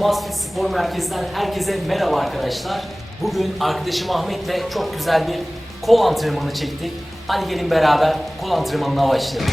Masfit Spor Merkezi'nden herkese merhaba arkadaşlar. Bugün arkadaşım Ahmet'le çok güzel bir kol antrenmanı çektik. Hadi gelin beraber kol antrenmanına başlayalım.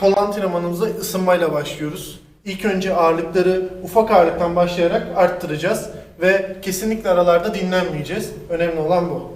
Kol antrenmanımıza ısınmayla başlıyoruz. İlk önce ağırlıkları ufak ağırlıktan başlayarak arttıracağız ve kesinlikle aralarda dinlenmeyeceğiz. Önemli olan bu.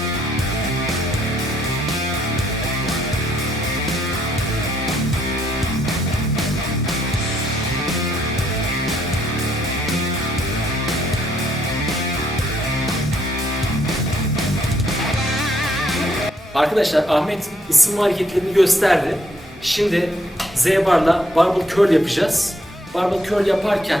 Arkadaşlar Ahmet ısınma hareketlerini gösterdi. Şimdi Z barla barbell curl yapacağız. Barbell curl yaparken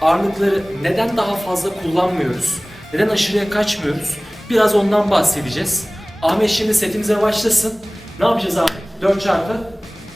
ağırlıkları neden daha fazla kullanmıyoruz? Neden aşırıya kaçmıyoruz? Biraz ondan bahsedeceğiz. Ahmet şimdi setimize başlasın. Ne yapacağız Ahmet? 4 çarpı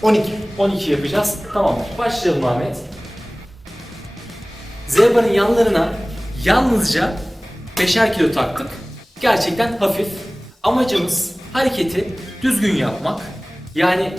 12. 12 yapacağız. Tamamdır. Başlayalım Ahmet. Zebra'nın yanlarına yalnızca 5'er kilo taktık. Gerçekten hafif. Amacımız hareketi düzgün yapmak. Yani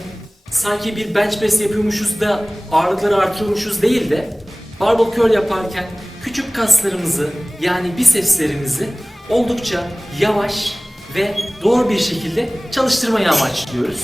sanki bir bench press yapıyormuşuz da ağırlıkları artırıyormuşuz değil de barbell curl yaparken küçük kaslarımızı yani bisepslerimizi oldukça yavaş ve doğru bir şekilde çalıştırmayı amaçlıyoruz.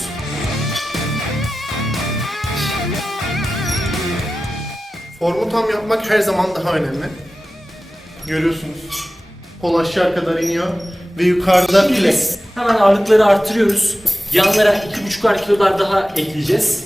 Formu tam yapmak her zaman daha önemli. Görüyorsunuz. Kol aşağı kadar iniyor ve yukarıda flex. hemen ağırlıkları artırıyoruz. Yanlara 2,5'ar kilolar daha ekleyeceğiz.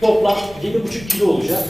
Toplam 7,5 kilo olacak.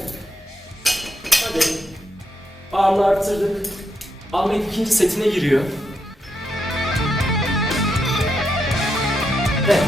Hadi. Ağırlığı arttırdık. Ahmet ikinci setine giriyor. Evet.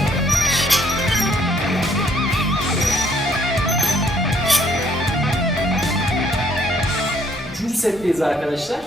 Üçüncü setteyiz arkadaşlar.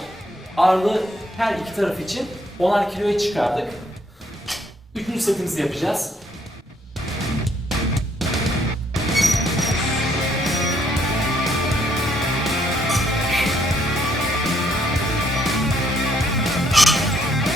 Ağırlığı her iki taraf için 10'ar kiloya çıkardık. Üçüncü setimizi yapacağız.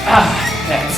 Ah, evet.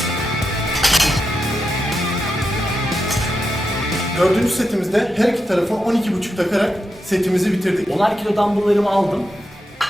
Dördüncü setimizde her iki tarafa 12,5 takarak setimizi bitirdik. 10'ar kilo dumbbelllarımı aldım.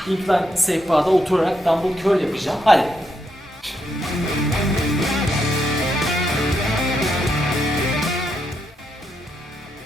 Incline sehpada oturarak dumbbell curl yapacağım. Hadi.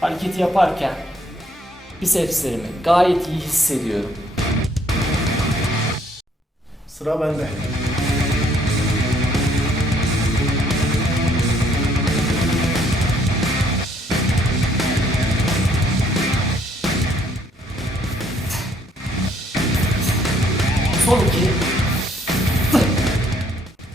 Hareketi yaparken bisepslerimi gayet iyi hissediyorum. Sıra bende.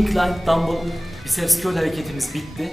Incline dumbbell biceps curl hareketimiz bitti.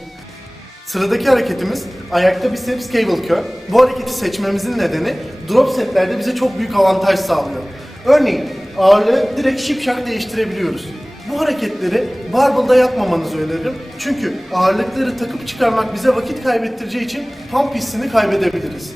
Sıradaki hareketimiz ayakta biceps cable curl. Bu hareketi seçmemizin nedeni drop setlerde bize çok büyük avantaj sağlıyor. Örneğin ağırlığı direkt şipşak değiştirebiliyoruz. Bu hareketleri barbell'da yapmamanızı öneririm. Çünkü ağırlıkları takıp çıkarmak bize vakit kaybettireceği için pump hissini kaybedebiliriz.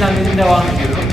Dinlenmenin devam ediyorum.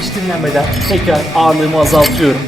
Hiç dinlenmeden tekrar ağırlığımı azaltıyorum.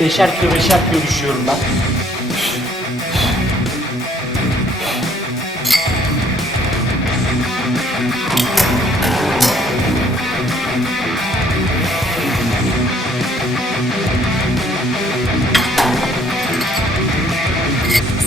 Beşer kilo beşer kilo düşüyorum ben.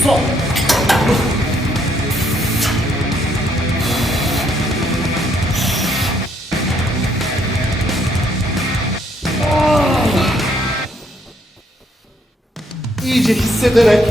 Son. İyice hissederek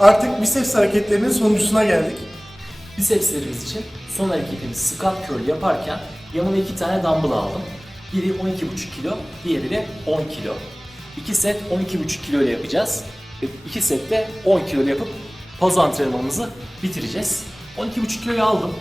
Artık biceps hareketlerinin sonuncusuna geldik. Bisepslerimiz için son hareketimiz squat curl yaparken yanıma iki tane dumbbell aldım. Biri 12,5 kilo, diğeri de 10 kilo. İki set 12,5 kilo ile yapacağız. Ve iki set de 10 kilo ile yapıp poz antrenmanımızı bitireceğiz. 12,5 kiloyu aldım.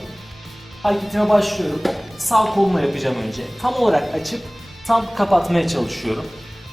Hareketime başlıyorum. Sağ kolumla yapacağım önce. Tam olarak açıp tam kapatmaya çalışıyorum.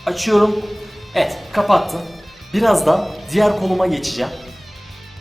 Açıyorum. Evet kapattım. Birazdan diğer koluma geçeceğim.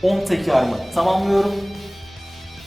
10 tekrarımı tamamlıyorum.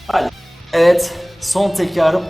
Hadi. Evet, son tekrarım.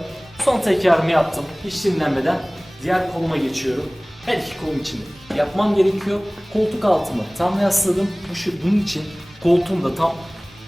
Son tekrarımı yaptım. Hiç dinlenmeden diğer koluma geçiyorum. Her iki kolum için yapmam gerekiyor. Koltuk altımı tam yasladım. Bu şu bunun için koltuğumu da tam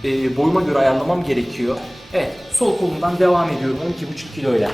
e, boyuma göre ayarlamam gerekiyor. Evet, sol kolumdan devam ediyorum 12,5 kiloyla.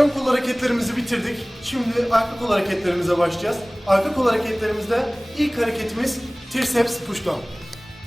Ön kol hareketlerimizi bitirdik. Şimdi arka kol hareketlerimize başlayacağız. Arka kol hareketlerimizde ilk hareketimiz triceps push down.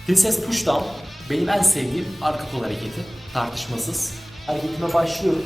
Princess Push Down benim en sevdiğim arka kol hareketi. Tartışmasız. Hareketime başlıyorum.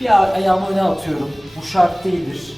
Bir ay- ayağımı öne atıyorum. Bu şart değildir.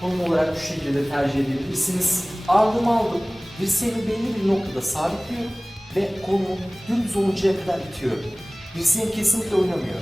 Konum olarak bu şekilde tercih edebilirsiniz. Ağırlığımı aldım. Dirseğimi belli bir noktada sabitliyorum ve kolumu dümdüz oluncaya kadar itiyorum. Dirseğim kesinlikle oynamıyor.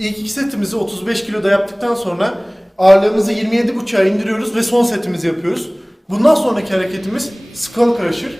İlk iki setimizi 35 kiloda yaptıktan sonra ağırlığımızı 27.5'a indiriyoruz ve son setimizi yapıyoruz. Bundan sonraki hareketimiz skull crusher.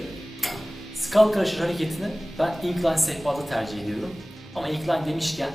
Skull Crusher hareketini ben incline sehpada tercih ediyorum. Ama incline demişken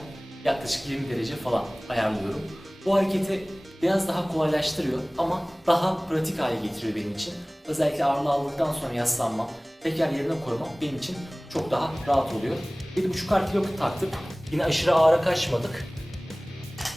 yaklaşık 20 derece falan ayarlıyorum. Bu hareketi biraz daha kolaylaştırıyor ama daha pratik hale getiriyor benim için. Özellikle ağırlığı aldıktan sonra yaslanmam, teker yerine koymam benim için çok daha rahat oluyor. 7.5 kilo taktık. Yine aşırı ağıra kaçmadık.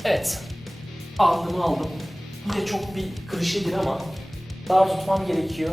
Evet. Ağırlığımı aldım. Yine çok bir klişedir ama dar tutmam gerekiyor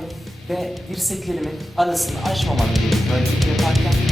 ve dirseklerimin arasını açmamam gerekiyor hareket yaparken.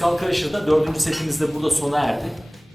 Skull Crusher'da dördüncü setimiz de burada sona erdi.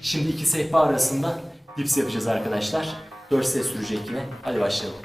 Şimdi iki sehpa arasında dips yapacağız arkadaşlar. 4 set sürecek yine. Hadi başlayalım.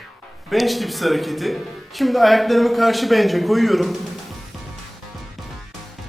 Bench dips hareketi. Şimdi ayaklarımı karşı bench'e koyuyorum.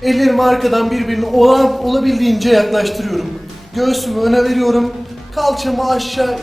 Ellerimi arkadan birbirine ola- olabildiğince yaklaştırıyorum. Göğsümü öne veriyorum. Kalçamı aşağı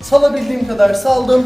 salabildiğim kadar saldım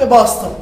ve bastım.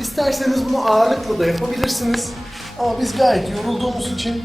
İsterseniz bunu ağırlıkla da yapabilirsiniz. Ama biz gayet yorulduğumuz için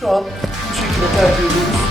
şu an bu şekilde tercih ediyoruz.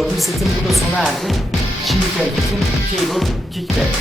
Dördüncü setim burada sona erdi. Şimdiki hareketim cable kickback.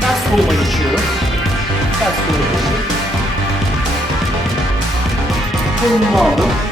Ters koluma geçiyorum. Ters koluma geçiyorum. Kolumu aldım.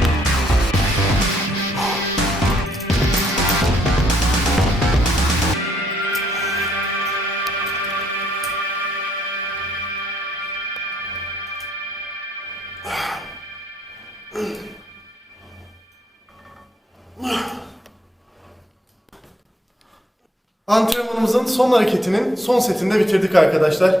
Antrenmanımızın son hareketinin son setinde bitirdik arkadaşlar.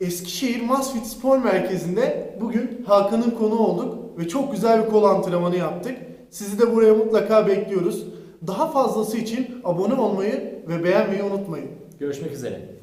Eskişehir Masfit Spor Merkezi'nde bugün Hakan'ın konu olduk ve çok güzel bir kol antrenmanı yaptık. Sizi de buraya mutlaka bekliyoruz. Daha fazlası için abone olmayı ve beğenmeyi unutmayın. Görüşmek üzere.